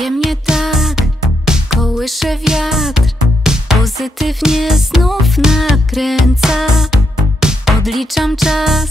Przyjemnie tak, kołysze wiatr Pozytywnie znów nakręca. Odliczam czas,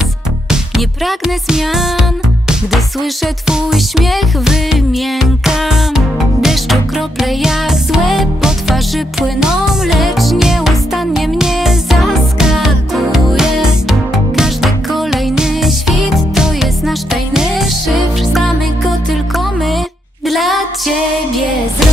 nie pragnę zmian Gdy słyszę twój śmiech wymiękam. Deszczu krople jak złe po twarzy płyną ciebie zrobię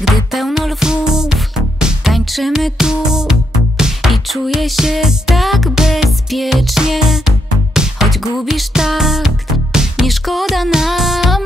Gdy pełno lwów, tańczymy tu i czuję się tak bezpiecznie. Choć gubisz takt, nie szkoda nam.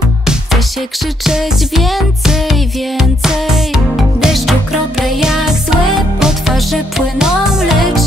Chce się krzyczeć więcej, więcej. Deszczu krople jak złe po twarzy płyną, lecz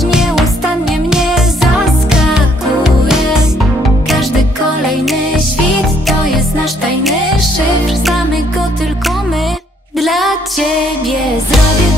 ciebie zrobię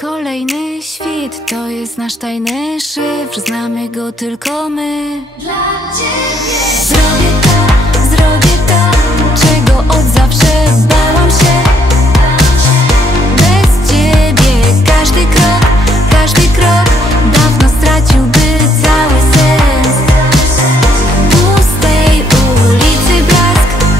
kolejny świt to jest nasz tajny szyfr, znamy go tylko my. Zrobię to, zrobię to, czego od zawsze